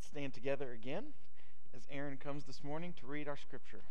Let's stand together again as Aaron comes this morning to read our scripture.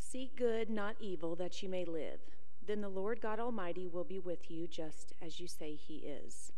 Seek good, not evil, that you may live. Then the Lord God Almighty will be with you just as you say he is.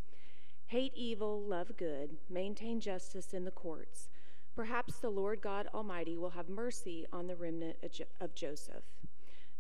Hate evil, love good, maintain justice in the courts. Perhaps the Lord God Almighty will have mercy on the remnant of Joseph.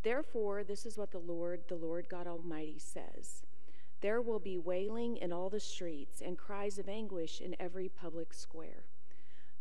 Therefore, this is what the Lord, the Lord God Almighty says There will be wailing in all the streets and cries of anguish in every public square.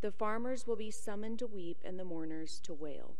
The farmers will be summoned to weep and the mourners to wail.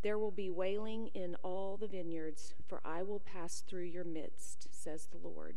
There will be wailing in all the vineyards, for I will pass through your midst, says the Lord.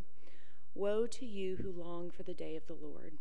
Woe to you who long for the day of the Lord.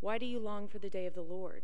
Why do you long for the day of the Lord?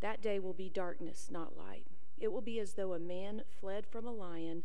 That day will be darkness, not light. It will be as though a man fled from a lion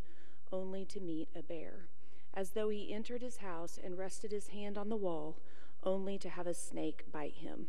only to meet a bear, as though he entered his house and rested his hand on the wall only to have a snake bite him.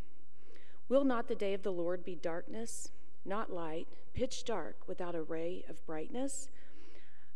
Will not the day of the Lord be darkness, not light, pitch dark, without a ray of brightness?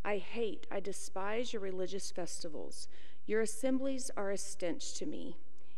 I hate, I despise your religious festivals. Your assemblies are a stench to me.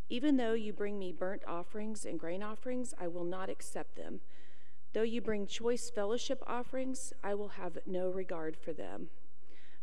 Even though you bring me burnt offerings and grain offerings, I will not accept them. Though you bring choice fellowship offerings, I will have no regard for them.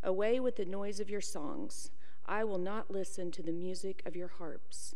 Away with the noise of your songs. I will not listen to the music of your harps,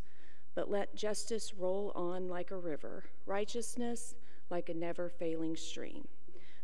but let justice roll on like a river, righteousness like a never failing stream.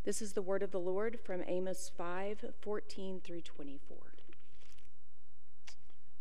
This is the word of the Lord from Amos 5 14 through 24.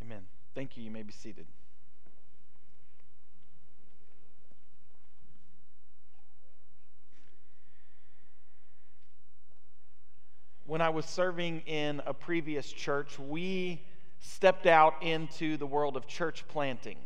Amen. Thank you. You may be seated. When I was serving in a previous church, we stepped out into the world of church planting.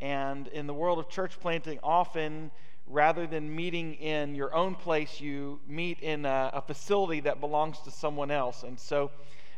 And in the world of church planting, often rather than meeting in your own place, you meet in a, a, facility that belongs to someone else. And so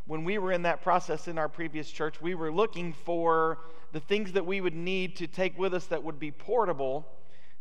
when we were in that process in our previous church, we were looking for the things that we would need to take with us that would be portable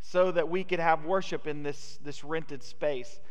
so that we could have worship in this, this rented space.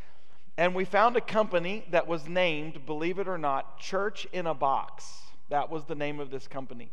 And we found a company that was named, believe it or not, Church in a Box. That was the name of this company.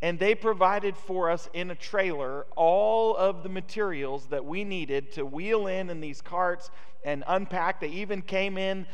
And they provided for us in a trailer all of the materials that we needed to wheel in in these carts and unpack. They even came in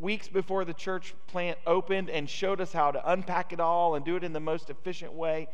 weeks before the church plant opened and showed us how to unpack it all and do it in the most efficient way.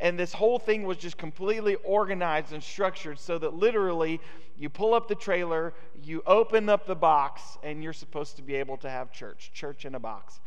And this whole thing was just completely organized and structured so that literally you pull up the trailer, you open up the box, and you're supposed to be able to have church, church in a box.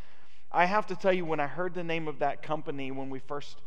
I have to tell you, when I heard the name of that company when we first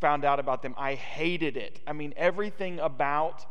found out about them, I hated it. I mean, everything about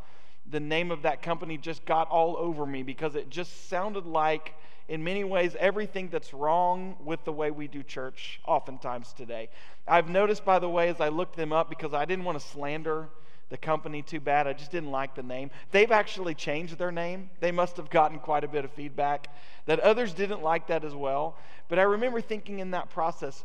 the name of that company just got all over me because it just sounded like in many ways, everything that's wrong with the way we do church oftentimes today. I've noticed, by the way, as I looked them up, because I didn't want to slander the company too bad, I just didn't like the name. They've actually changed their name. They must have gotten quite a bit of feedback that others didn't like that as well. But I remember thinking in that process,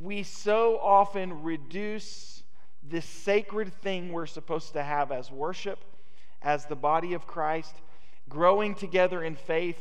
we so often reduce this sacred thing we're supposed to have as worship, as the body of Christ, growing together in faith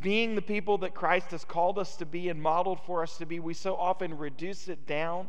being the people that Christ has called us to be and modeled for us to be, we so often reduce it down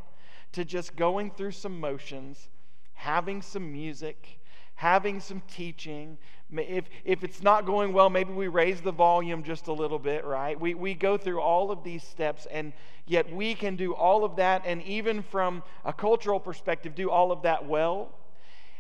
to just going through some motions, having some music, having some teaching. If, if it's not going well, maybe we raise the volume just a little bit, right? We, we go through all of these steps, and yet we can do all of that, and even from a cultural perspective, do all of that well,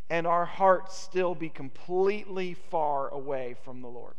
and our hearts still be completely far away from the Lord.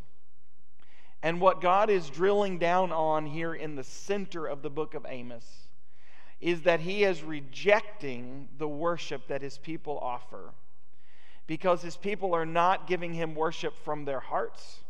And what God is drilling down on here in the center of the book of Amos is that he is rejecting the worship that his people offer because his people are not giving him worship from their hearts,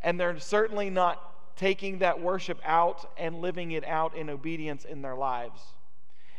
and they're certainly not taking that worship out and living it out in obedience in their lives.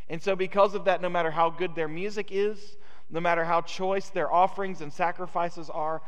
And so, because of that, no matter how good their music is, no matter how choice their offerings and sacrifices are,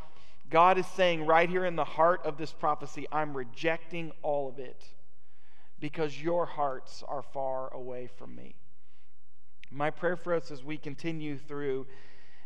God is saying right here in the heart of this prophecy, I'm rejecting all of it because your hearts are far away from me. My prayer for us as we continue through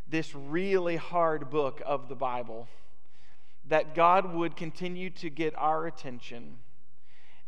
this really hard book of the Bible, that God would continue to get our attention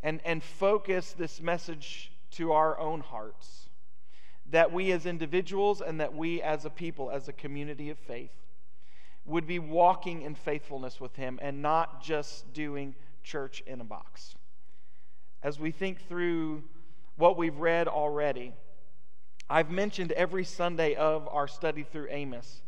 and, and focus this message to our own hearts that we as individuals and that we as a people, as a community of faith, would be walking in faithfulness with Him and not just doing church in a box. As we think through what we've read already, I've mentioned every Sunday of our study through Amos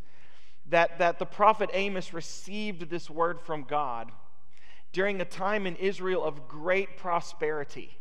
that, that the prophet Amos received this word from God during a time in Israel of great prosperity.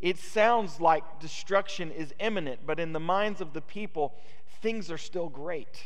It sounds like destruction is imminent, but in the minds of the people, things are still great.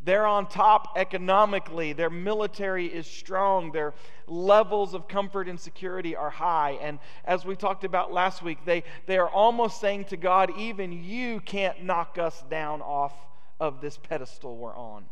They're on top economically. Their military is strong. Their levels of comfort and security are high. And as we talked about last week, they, they are almost saying to God, even you can't knock us down off of this pedestal we're on.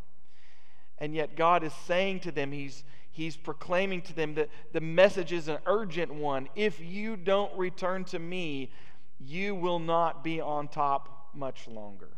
And yet God is saying to them, He's, he's proclaiming to them that the message is an urgent one. If you don't return to me, you will not be on top much longer.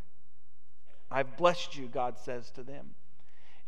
I've blessed you, God says to them.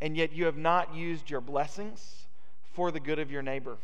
And yet you have not used your blessings for the good of your neighbor.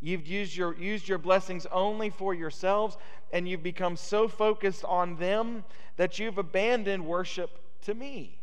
You've used your, used your blessings only for yourselves, and you've become so focused on them that you've abandoned worship to me.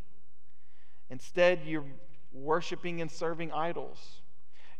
Instead, you're worshiping and serving idols.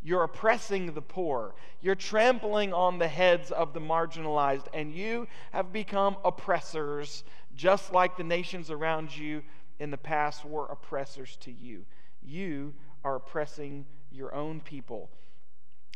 You're oppressing the poor. You're trampling on the heads of the marginalized, and you have become oppressors, just like the nations around you in the past were oppressors to you. You are oppressing your own people.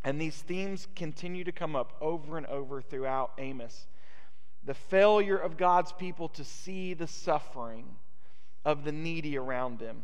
And these themes continue to come up over and over throughout Amos. The failure of God's people to see the suffering of the needy around them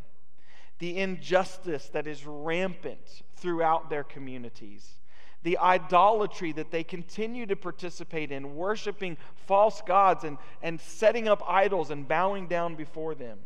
the injustice that is rampant throughout their communities, the idolatry that they continue to participate in, worshiping false gods and, and setting up idols and bowing down before them,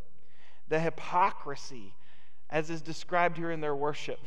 the hypocrisy, as is described here in their worship.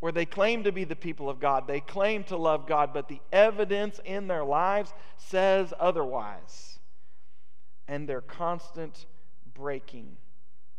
Where they claim to be the people of God, they claim to love God, but the evidence in their lives says otherwise. And their constant breaking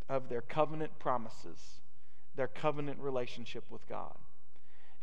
of their covenant promises, their covenant relationship with God.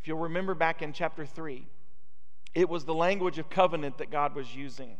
If you'll remember back in chapter 3, it was the language of covenant that God was using.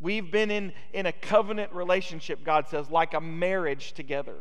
We've been in, in a covenant relationship, God says, like a marriage together.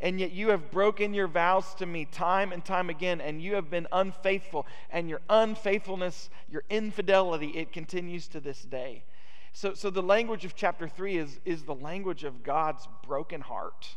And yet you have broken your vows to me time and time again, and you have been unfaithful. And your unfaithfulness, your infidelity, it continues to this day. So, so the language of chapter 3 is, is the language of God's broken heart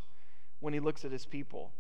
when he looks at his people.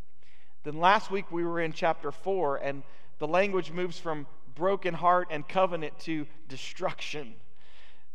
Then last week we were in chapter 4, and the language moves from broken heart and covenant to destruction.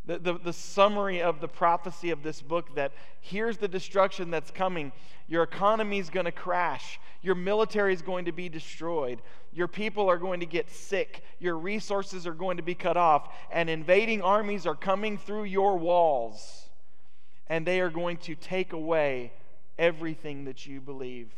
The, the, the, summary of the prophecy of this book that here's the destruction that's coming. Your economy is going to crash. Your military is going to be destroyed. Your people are going to get sick. Your resources are going to be cut off. And invading armies are coming through your walls. And they are going to take away everything that you believe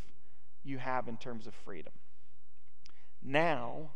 you have in terms of freedom. Now,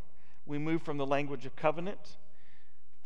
we move from the language of covenant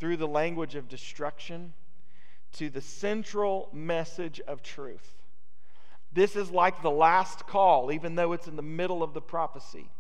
through the language of destruction to the central message of truth. This is like the last call, even though it's in the middle of the prophecy.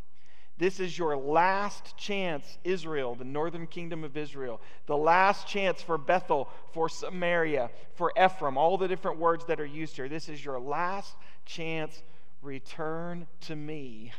This is your last chance, Israel, the northern kingdom of Israel. The last chance for Bethel, for Samaria, for Ephraim, all the different words that are used here. This is your last chance. Return to me,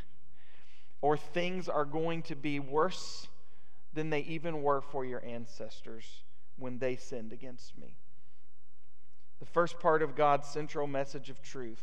or things are going to be worse than they even were for your ancestors when they sinned against me. The first part of God's central message of truth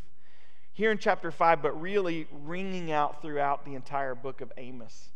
here in chapter 5, but really ringing out throughout the entire book of Amos,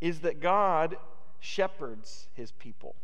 is that God shepherds his people.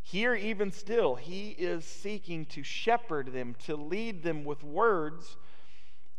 Here, even still, he is seeking to shepherd them, to lead them with words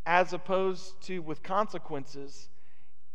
as opposed to with consequences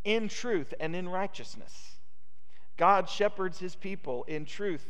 in truth and in righteousness. God shepherds his people in truth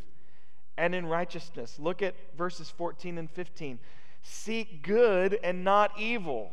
and in righteousness. Look at verses 14 and 15. Seek good and not evil,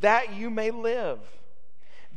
that you may live.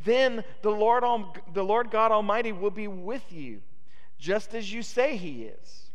Then the Lord, the Lord God Almighty will be with you, just as you say He is.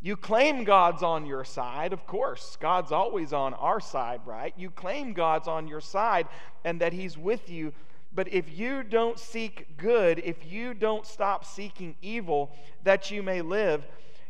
You claim God's on your side. Of course, God's always on our side, right? You claim God's on your side and that He's with you. But if you don't seek good, if you don't stop seeking evil that you may live,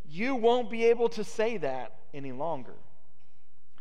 you won't be able to say that any longer.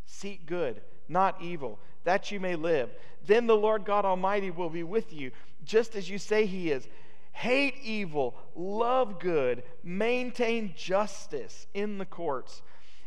Seek good, not evil, that you may live. Then the Lord God Almighty will be with you, just as you say He is. Hate evil, love good, maintain justice in the courts,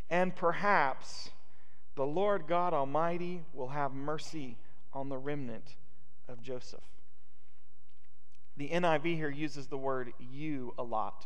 and perhaps the Lord God Almighty will have mercy on the remnant of Joseph. The NIV here uses the word you a lot.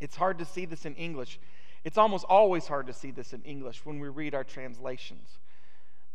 It's hard to see this in English. It's almost always hard to see this in English when we read our translations.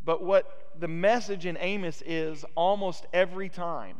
But what the message in Amos is almost every time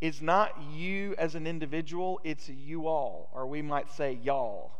is not you as an individual, it's you all, or we might say y'all.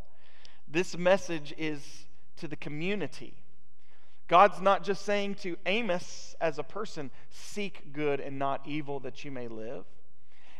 This message is to the community. God's not just saying to Amos as a person, seek good and not evil that you may live.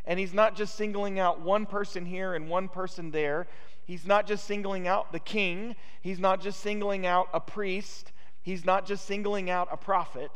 And he's not just singling out one person here and one person there. He's not just singling out the king. He's not just singling out a priest. He's not just singling out a prophet.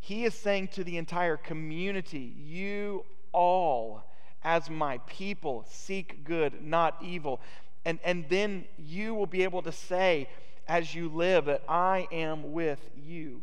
He is saying to the entire community, You all, as my people, seek good, not evil. And, and then you will be able to say, as you live, that I am with you.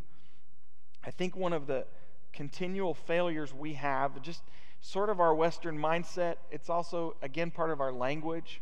I think one of the continual failures we have, just sort of our Western mindset. It's also, again, part of our language.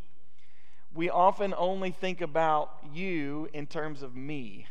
We often only think about you in terms of me.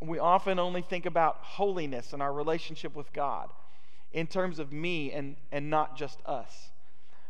We often only think about holiness and our relationship with God in terms of me and, and not just us.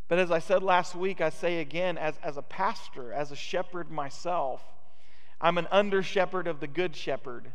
But as I said last week, I say again, as, as a pastor, as a shepherd myself, I'm an under shepherd of the good shepherd.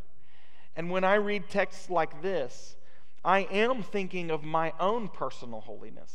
And when I read texts like this, I am thinking of my own personal holiness.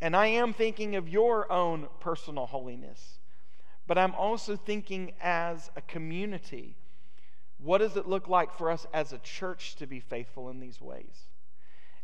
And I am thinking of your own personal holiness. But I'm also thinking as a community. What does it look like for us as a church to be faithful in these ways?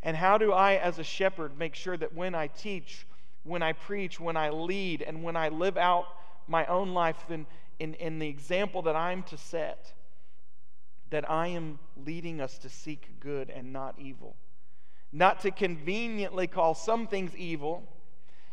And how do I, as a shepherd, make sure that when I teach, when I preach, when I lead, and when I live out my own life, then in, in the example that I'm to set, that I am leading us to seek good and not evil. Not to conveniently call some things evil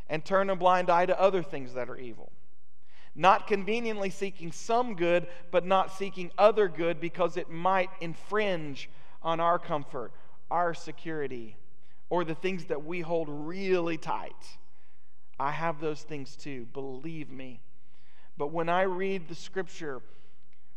and turn a blind eye to other things that are evil. Not conveniently seeking some good, but not seeking other good because it might infringe on our comfort, our security, or the things that we hold really tight. I have those things too, believe me. But when I read the scripture,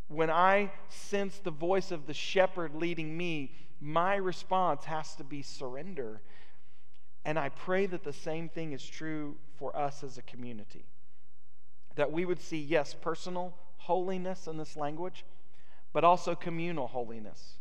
when I sense the voice of the shepherd leading me, my response has to be surrender. And I pray that the same thing is true for us as a community. That we would see, yes, personal holiness in this language, but also communal holiness.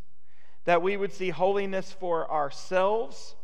That we would see holiness for ourselves,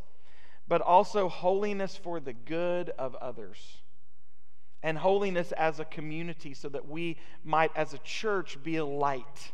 but also holiness for the good of others and holiness as a community so that we might, as a church, be a light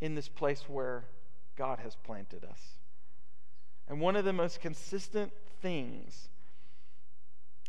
in this place where God has planted us. And one of the most consistent things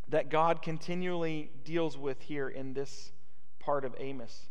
that God continually deals with here in this part of Amos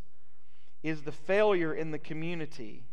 is the failure in the community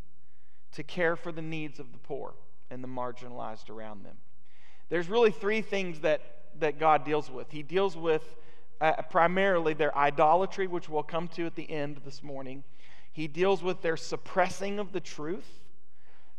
to care for the needs of the poor and the marginalized around them. There's really three things that, that God deals with. He deals with uh, primarily their idolatry, which we'll come to at the end this morning. He deals with their suppressing of the truth.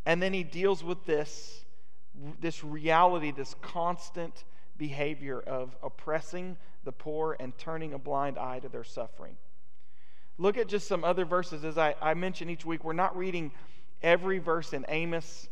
And then he deals with this, this reality, this constant behavior of oppressing the poor and turning a blind eye to their suffering. Look at just some other verses. As I, I mention each week, we're not reading every verse in Amos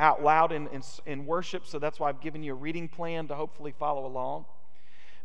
out loud in, in, in worship, so that's why I've given you a reading plan to hopefully follow along.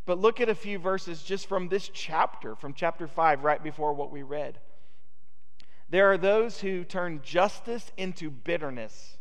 But look at a few verses just from this chapter, from chapter 5, right before what we read. There are those who turn justice into bitterness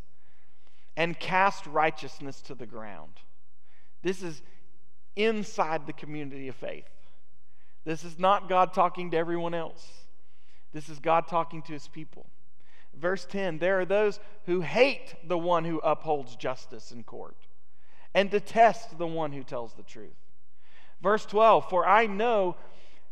and cast righteousness to the ground. This is inside the community of faith. This is not God talking to everyone else. This is God talking to his people. Verse 10 There are those who hate the one who upholds justice in court and detest the one who tells the truth. Verse 12 For I know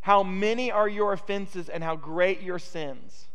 how many are your offenses and how great your sins.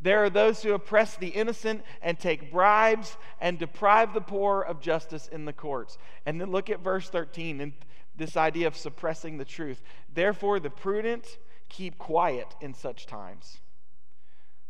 There are those who oppress the innocent and take bribes and deprive the poor of justice in the courts. And then look at verse 13 and this idea of suppressing the truth. Therefore, the prudent keep quiet in such times,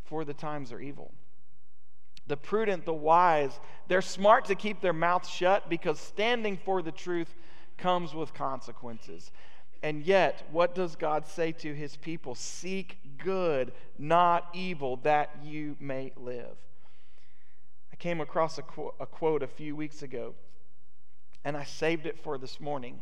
for the times are evil. The prudent, the wise, they're smart to keep their mouths shut because standing for the truth comes with consequences. And yet, what does God say to his people? Seek good, not evil, that you may live. I came across a, qu- a quote a few weeks ago, and I saved it for this morning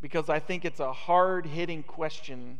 because I think it's a hard hitting question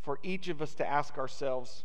for each of us to ask ourselves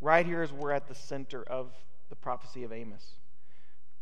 right here as we're at the center of the prophecy of Amos.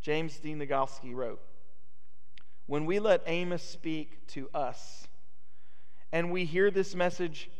James D. Nogalski wrote When we let Amos speak to us, and we hear this message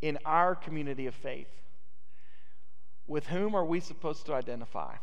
in our community of faith, with whom are we supposed to identify?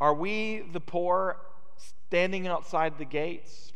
Are we the poor standing outside the gates?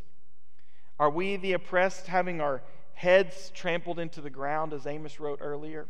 Are we the oppressed having our heads trampled into the ground, as Amos wrote earlier?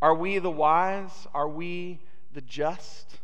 Are we the wise? Are we the just?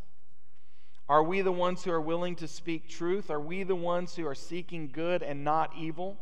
Are we the ones who are willing to speak truth? Are we the ones who are seeking good and not evil?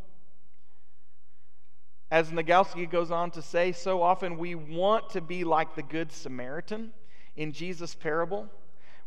As Nogalski goes on to say, so often we want to be like the Good Samaritan in Jesus' parable.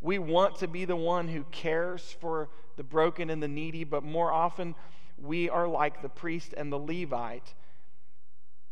We want to be the one who cares for the broken and the needy, but more often we are like the priest and the Levite.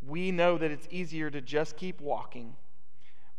We know that it's easier to just keep walking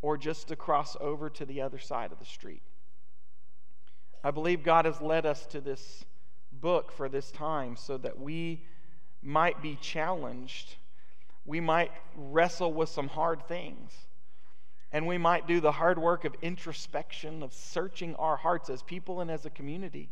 or just to cross over to the other side of the street. I believe God has led us to this book for this time so that we might be challenged. We might wrestle with some hard things. And we might do the hard work of introspection, of searching our hearts as people and as a community.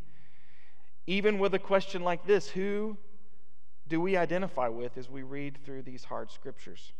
Even with a question like this who do we identify with as we read through these hard scriptures?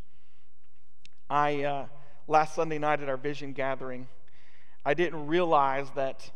I, uh, last Sunday night at our vision gathering, I didn't realize that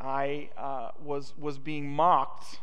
I uh, was, was being mocked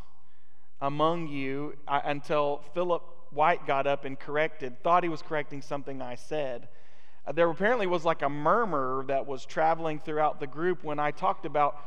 among you uh, until Philip White got up and corrected, thought he was correcting something I said. Uh, there apparently was like a murmur that was traveling throughout the group when I talked about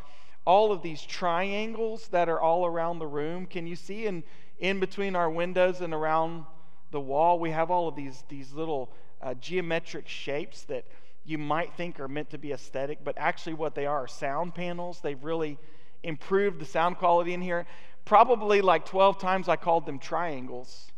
all of these triangles that are all around the room. Can you see in, in between our windows and around the wall, we have all of these, these little uh, geometric shapes that you might think are meant to be aesthetic, but actually what they are are sound panels. They've really improved the sound quality in here. Probably like 12 times I called them triangles.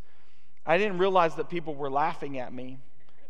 I didn't realize that people were laughing at me,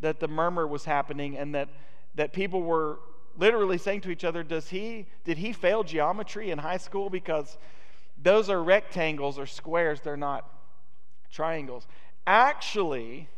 that the murmur was happening, and that, that people were literally saying to each other, Does he, did he fail geometry in high school? Because those are rectangles or squares, they're not triangles. Actually,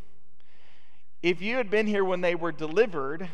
if you had been here when they were delivered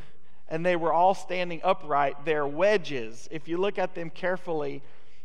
and they were all standing upright, they're wedges. If you look at them carefully,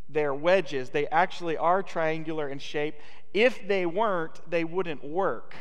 they're wedges. They actually are triangular in shape. If they weren't, they wouldn't work.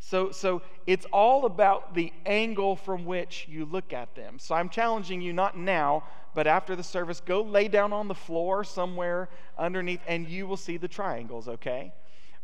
So, so it's all about the angle from which you look at them. So I'm challenging you not now, but after the service, go lay down on the floor somewhere underneath and you will see the triangles, okay?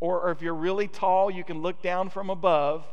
Or, or if you're really tall, you can look down from above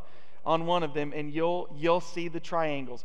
on one of them and you'll, you'll see the triangles.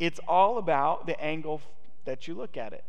It's all about the angle that you look at it.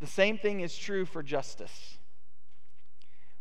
The same thing is true for justice.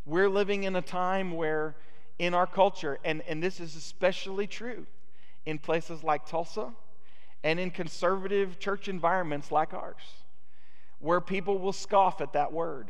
We're living in a time where in our culture, and, and this is especially true in places like Tulsa and in conservative church environments like ours, where people will scoff at that word.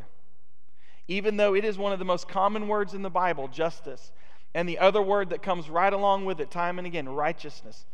Even though it is one of the most common words in the Bible, justice, and the other word that comes right along with it, time and again, righteousness.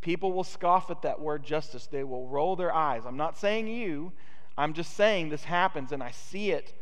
People will scoff at that word justice. They will roll their eyes. I'm not saying you, I'm just saying this happens, and I see it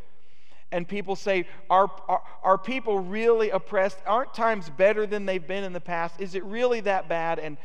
and people say, are, are, are, people really oppressed? Aren't times better than they've been in the past? Is it really that bad? And,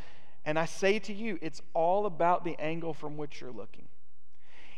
and I say to you, it's all about the angle from which you're looking.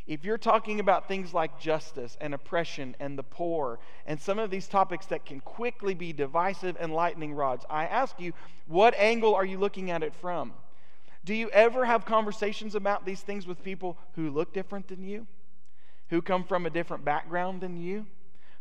If you're talking about things like justice and oppression and the poor and some of these topics that can quickly be divisive and lightning rods, I ask you, what angle are you looking at it from? Do you ever have conversations about these things with people who look different than you? who come from a different background than you,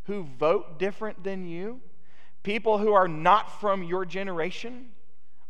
who vote different than you, people who are not from your generation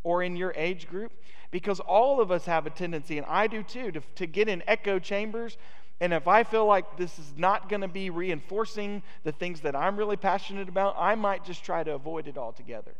or in your age group, because all of us have a tendency, and I do too, to, to get in echo chambers. And if I feel like this is not going to be reinforcing the things that I'm really passionate about, I might just try to avoid it altogether.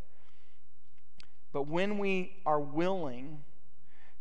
But when we are willing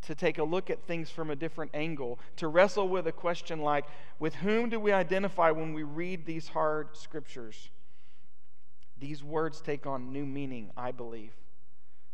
to take a look at things from a different angle, to wrestle with a question like, with whom do we identify when we read these hard scriptures? These words take on new meaning, I believe.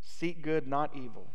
Seek good, not evil,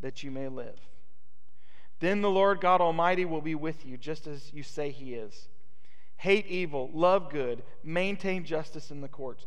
that you may live. Then the Lord God Almighty will be with you, just as you say He is. Hate evil, love good, maintain justice in the courts.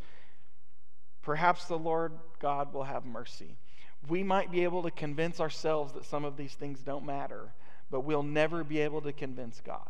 Perhaps the Lord God will have mercy. We might be able to convince ourselves that some of these things don't matter, but we'll never be able to convince God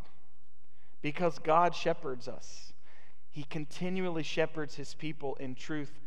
because God shepherds us. He continually shepherds his people in truth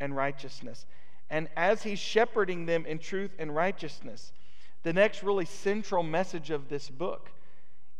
and righteousness. And as he's shepherding them in truth and righteousness, the next really central message of this book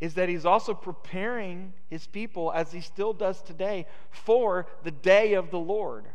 is that he's also preparing his people, as he still does today, for the day of the Lord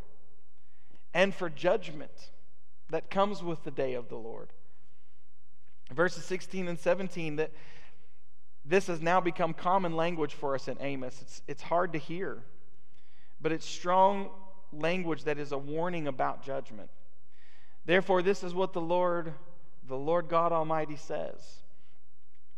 and for judgment that comes with the day of the Lord. Verses 16 and 17, that this has now become common language for us in Amos. It's, it's hard to hear, but it's strong language that is a warning about judgment. Therefore, this is what the Lord, the Lord God Almighty says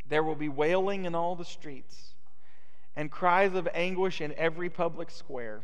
There will be wailing in all the streets, and cries of anguish in every public square.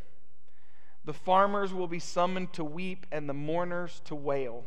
The farmers will be summoned to weep, and the mourners to wail.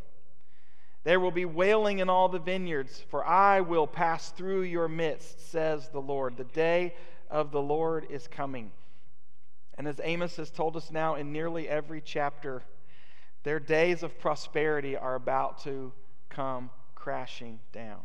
There will be wailing in all the vineyards, for I will pass through your midst, says the Lord. The day of the Lord is coming. And as Amos has told us now in nearly every chapter, their days of prosperity are about to come crashing down.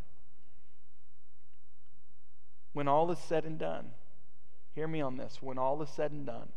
When all is said and done, hear me on this when all is said and done,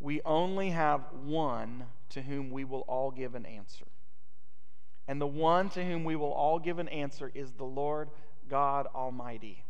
we only have one to whom we will all give an answer. And the one to whom we will all give an answer is the Lord God Almighty.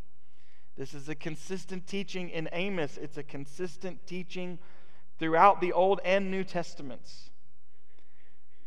This is a consistent teaching in Amos, it's a consistent teaching throughout the Old and New Testaments.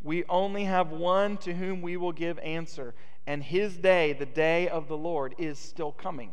We only have one to whom we will give answer, and his day, the day of the Lord, is still coming.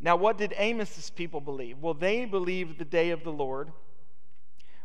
Now, what did Amos's people believe? Well, they believed the day of the Lord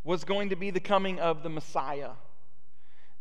was going to be the coming of the Messiah.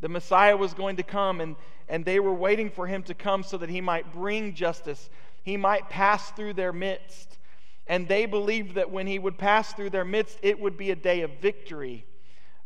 The Messiah was going to come, and, and they were waiting for him to come so that he might bring justice. He might pass through their midst. And they believed that when he would pass through their midst, it would be a day of victory.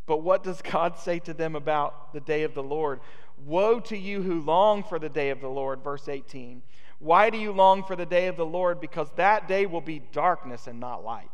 But what does God say to them about the day of the Lord? Woe to you who long for the day of the Lord, verse 18. Why do you long for the day of the Lord? Because that day will be darkness and not light.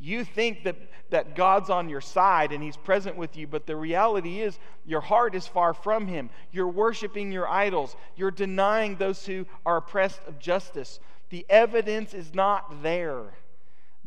You think that, that God's on your side and He's present with you, but the reality is your heart is far from Him. You're worshiping your idols, you're denying those who are oppressed of justice. The evidence is not there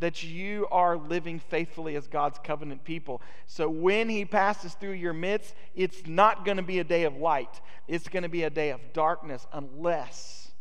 that you are living faithfully as God's covenant people. So when He passes through your midst, it's not going to be a day of light, it's going to be a day of darkness unless,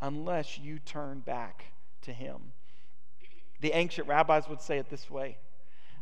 unless you turn back to Him. The ancient rabbis would say it this way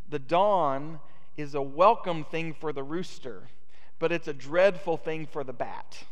The dawn is a welcome thing for the rooster, but it's a dreadful thing for the bat.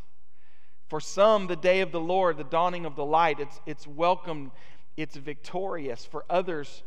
For some, the day of the Lord, the dawning of the light, it's, it's welcome, it's victorious. For others,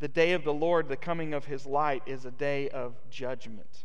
the day of the Lord, the coming of his light, is a day of judgment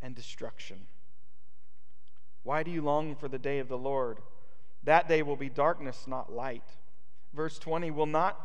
and destruction. Why do you long for the day of the Lord? That day will be darkness, not light. Verse 20 will not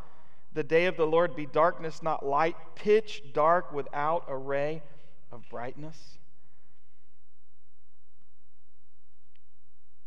the day of the Lord be darkness, not light, pitch dark without a ray of brightness?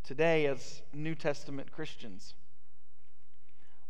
Today, as New Testament Christians,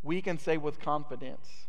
we can say with confidence,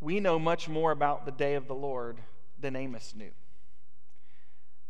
we know much more about the day of the Lord than Amos knew.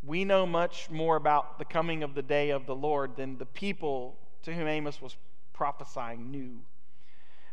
We know much more about the coming of the day of the Lord than the people to whom Amos was prophesying knew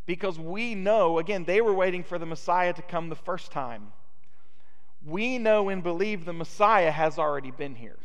because we know, again, they were waiting for the Messiah to come the first time. We know and believe the Messiah has already been here.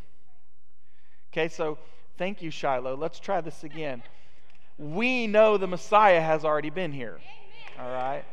Okay, so thank you, Shiloh. Let's try this again. We know the Messiah has already been here. All right?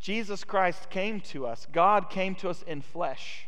Jesus Christ came to us, God came to us in flesh.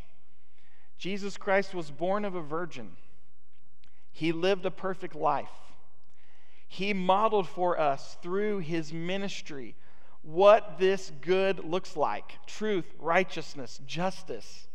Jesus Christ was born of a virgin, He lived a perfect life. He modeled for us through his ministry what this good looks like truth, righteousness, justice.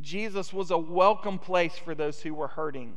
Jesus was a welcome place for those who were hurting.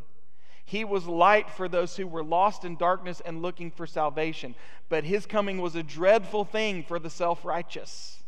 He was light for those who were lost in darkness and looking for salvation. But his coming was a dreadful thing for the self righteous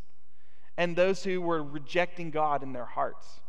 and those who were rejecting God in their hearts.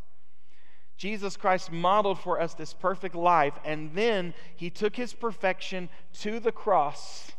Jesus Christ modeled for us this perfect life, and then he took his perfection to the cross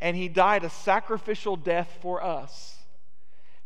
and he died a sacrificial death for us,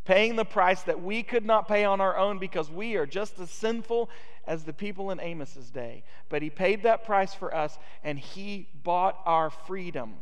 paying the price that we could not pay on our own because we are just as sinful as the people in Amos's day. But he paid that price for us, and he bought our freedom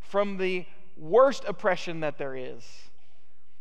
from the worst oppression that there is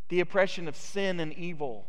the oppression of sin and evil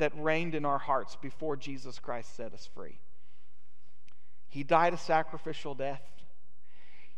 that reigned in our hearts before Jesus Christ set us free. He died a sacrificial death.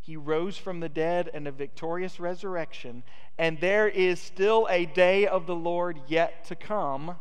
He rose from the dead in a victorious resurrection, and there is still a day of the Lord yet to come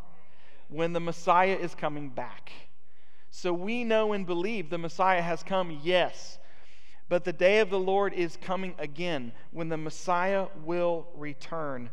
when the Messiah is coming back. So we know and believe the Messiah has come, yes, but the day of the Lord is coming again when the Messiah will return.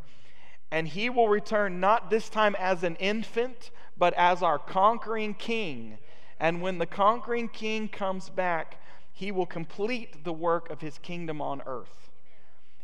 And he will return not this time as an infant, but as our conquering king. And when the conquering king comes back, he will complete the work of his kingdom on earth.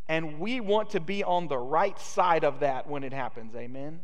And we want to be on the right side of that when it happens. Amen.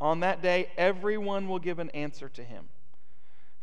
On that day, everyone will give an answer to him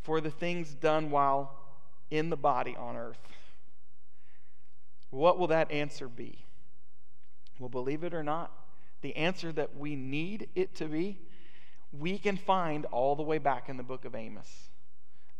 for the things done while in the body on earth. What will that answer be? Well, believe it or not, the answer that we need it to be, we can find all the way back in the book of Amos.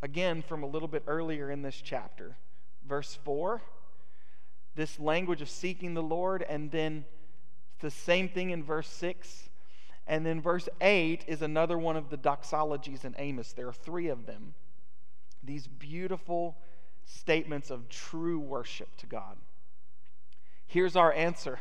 Again, from a little bit earlier in this chapter, verse 4, this language of seeking the Lord, and then the same thing in verse 6. And then verse 8 is another one of the doxologies in Amos. There are three of them. These beautiful statements of true worship to God. Here's our answer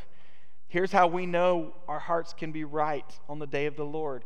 Here's how we know our hearts can be right on the day of the Lord.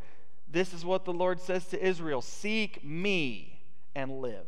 This is what the Lord says to Israel Seek me and live.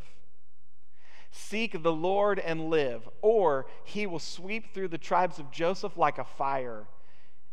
Seek the Lord and live, or he will sweep through the tribes of Joseph like a fire.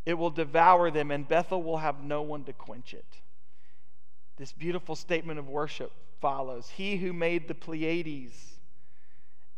It will devour them, and Bethel will have no one to quench it. This beautiful statement of worship follows He who made the Pleiades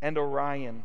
and Orion,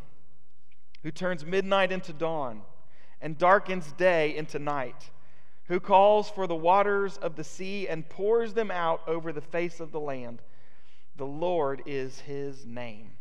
who turns midnight into dawn and darkens day into night, who calls for the waters of the sea and pours them out over the face of the land. The Lord is his name.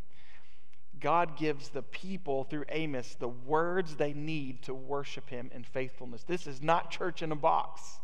God gives the people through Amos the words they need to worship him in faithfulness. This is not church in a box.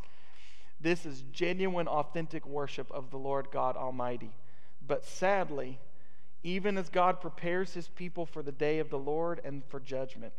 This is genuine, authentic worship of the Lord God Almighty. But sadly, even as God prepares his people for the day of the Lord and for judgment,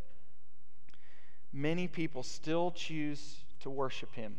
many people still choose to worship him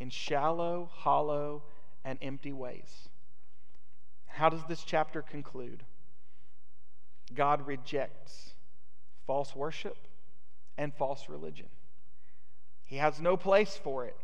in shallow, hollow, and empty ways. How does this chapter conclude? God rejects false worship and false religion. He has no place for it.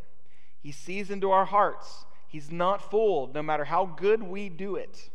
He sees into our hearts. He's not fooled, no matter how good we do it.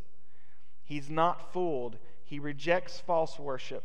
He's not fooled. He rejects false worship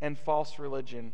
and false religion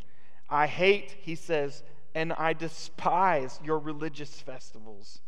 I hate, he says, and I despise your religious festivals.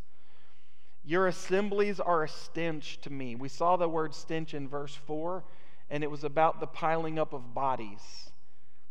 Your assemblies are a stench to me. We saw the word stench in verse 4, and it was about the piling up of bodies.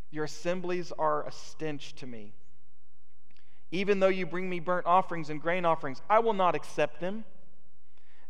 Your assemblies are a stench to me. Even though you bring me burnt offerings and grain offerings, I will not accept them.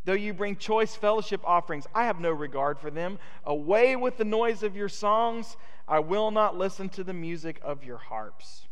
Though you bring choice fellowship offerings, I have no regard for them. Away with the noise of your songs. I will not listen to the music of your harps.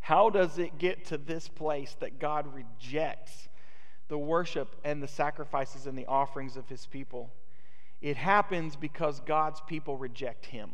How does it get to this place that God rejects the worship and the sacrifices and the offerings of his people? It happens because God's people reject him.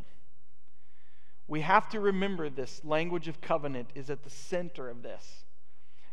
We have to remember this language of covenant is at the center of this.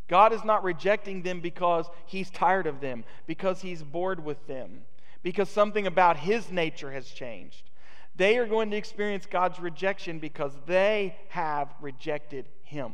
God is not rejecting them because he's tired of them, because he's bored with them, because something about his nature has changed. They are going to experience God's rejection because they have rejected him.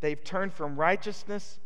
They've turned from righteousness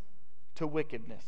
to wickedness.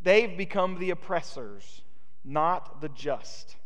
They've become the oppressors, not the just.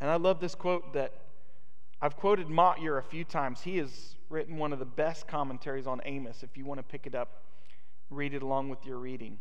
And I love this quote that I've quoted Motyer a few times. He has written one of the best commentaries on Amos, if you want to pick it up. read it along with your reading.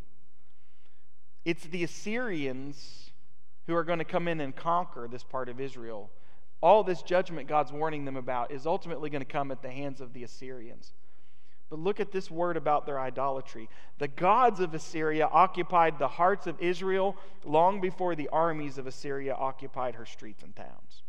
It's the Assyrians who are going to come in and conquer this part of Israel. All this judgment God's warning them about is ultimately going to come at the hands of the Assyrians. But look at this word about their idolatry. The gods of Assyria occupied the hearts of Israel long before the armies of Assyria occupied her streets and towns.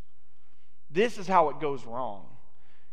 This is how it goes wrong.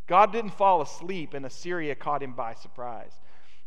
God didn't fall asleep and Assyria caught him by surprise.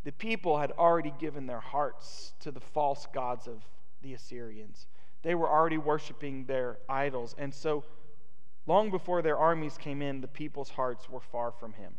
The people had already given their hearts to the false gods of the Assyrians. They were already worshiping their idols. And so, long before their armies came in, the people's hearts were far from him.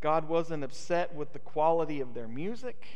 God wasn't upset with the quality of their music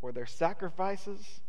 or their sacrifices.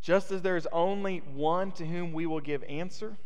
Just as there's only one to whom we will give answer,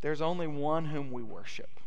there's only one whom we worship.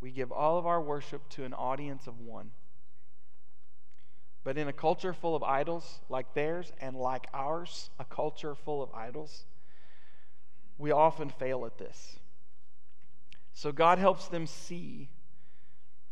We give all of our worship to an audience of one. But in a culture full of idols like theirs and like ours, a culture full of idols, we often fail at this. So God helps them see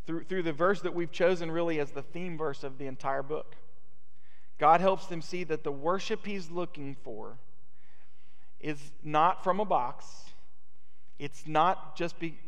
through, through the verse that we've chosen really as the theme verse of the entire book. God helps them see that the worship He's looking for is not from a box. It's not just be,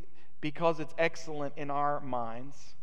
because it's excellent in our minds.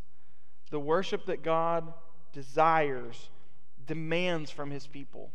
The worship that God desires, demands from His people,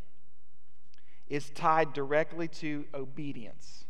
is tied directly to obedience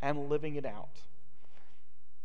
and living it out.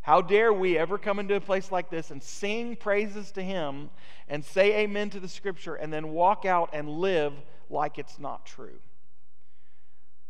How dare we ever come into a place like this and sing praises to Him and say amen to the Scripture and then walk out and live like it's not true?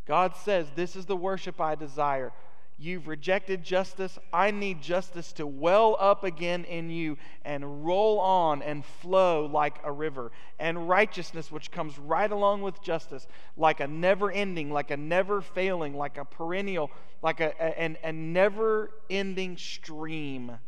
God says, This is the worship I desire. You've rejected justice. I need justice to well up again in you and roll on and flow like a river. And righteousness, which comes right along with justice, like a never ending, like a never failing, like a perennial, like a, a, a never ending stream.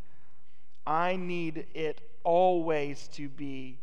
I need it always to be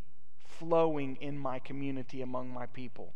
flowing in my community among my people.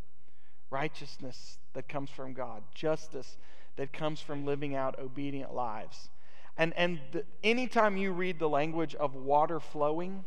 Righteousness that comes from God, justice that comes from living out obedient lives. And, and the, anytime you read the language of water flowing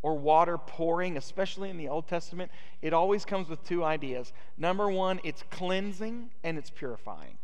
or water pouring, especially in the Old Testament, it always comes with two ideas. Number one, it's cleansing and it's purifying.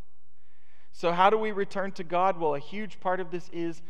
So, how do we return to God? Well, a huge part of this is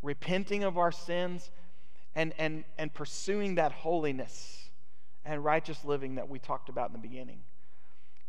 repenting of our sins and, and, and pursuing that holiness and righteous living that we talked about in the beginning.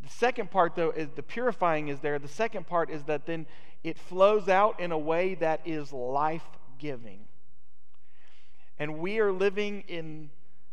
The second part, though, is the purifying is there. The second part is that then it flows out in a way that is life giving. And we are living in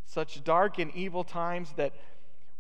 such dark and evil times that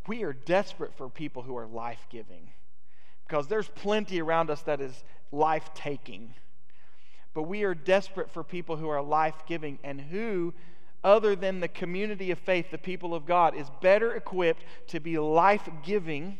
we are desperate for people who are life giving because there's plenty around us that is life taking. But we are desperate for people who are life giving and who, other than the community of faith, the people of God, is better equipped to be life giving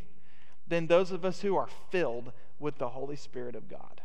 than those of us who are filled with the Holy Spirit of God.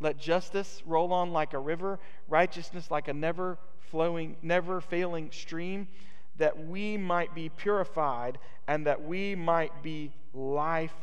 Let justice roll on like a river, righteousness like a never flowing, never failing stream, that we might be purified and that we might be life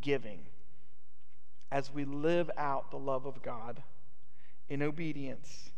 giving as we live out the love of God in obedience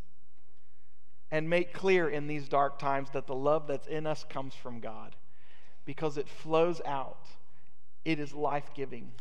and make clear in these dark times that the love that's in us comes from God because it flows out it is life giving.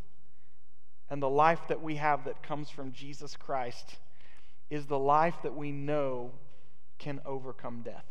And the life that we have that comes from Jesus Christ is the life that we know can overcome death.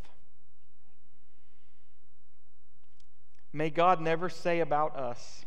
May God never say about us,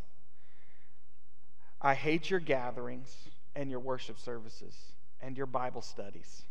I hate your gatherings and your worship services and your Bible studies.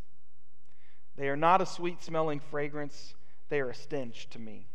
They are not a sweet smelling fragrance, they are a stench to me.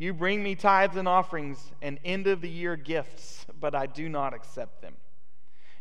You bring me tithes and offerings and end of the year gifts, but I do not accept them.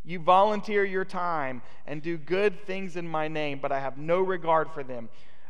You volunteer your time and do good things in my name, but I have no regard for them.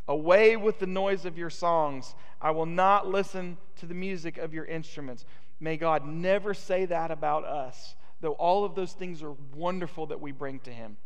Away with the noise of your songs. I will not listen to the music of your instruments. May God never say that about us, though all of those things are wonderful that we bring to Him.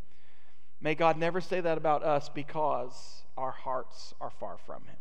May God never say that about us because our hearts are far from Him.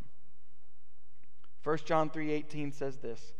1 John 3:18 says this,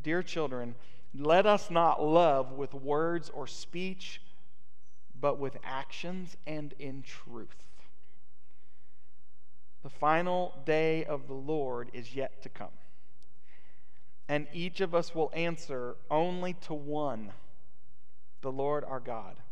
"Dear children, let us not love with words or speech, but with actions and in truth." The final day of the Lord is yet to come. And each of us will answer only to one the Lord our God.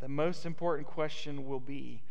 The most important question will be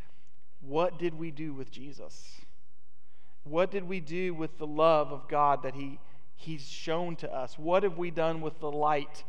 what did we do with Jesus? What did we do with the love of God that he, He's shown to us? What have we done with the light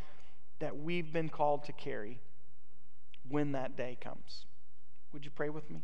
that we've been called to carry when that day comes? Would you pray with me?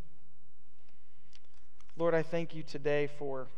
Lord, I thank you today for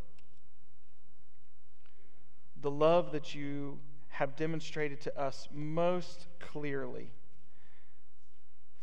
the love that you have demonstrated to us most clearly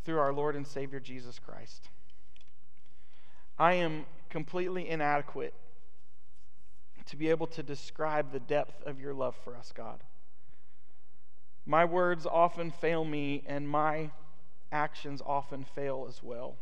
through our Lord and Savior Jesus Christ. I am completely inadequate to be able to describe the depth of your love for us, God. My words often fail me, and my actions often fail as well.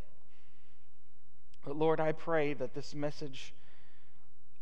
But Lord, I pray that this message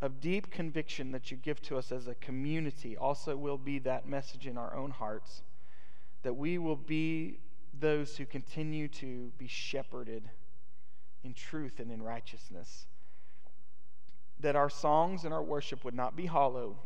of deep conviction that you give to us as a community also will be that message in our own hearts, that we will be those who continue to be shepherded in truth and in righteousness. That our songs and our worship would not be hollow,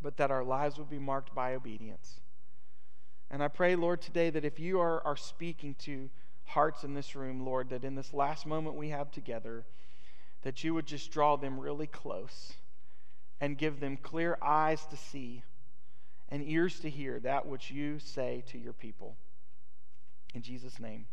but that our lives would be marked by obedience. And I pray, Lord, today that if you are, are speaking to hearts in this room, Lord, that in this last moment we have together, that you would just draw them really close and give them clear eyes to see and ears to hear that which you say to your people. In Jesus' name.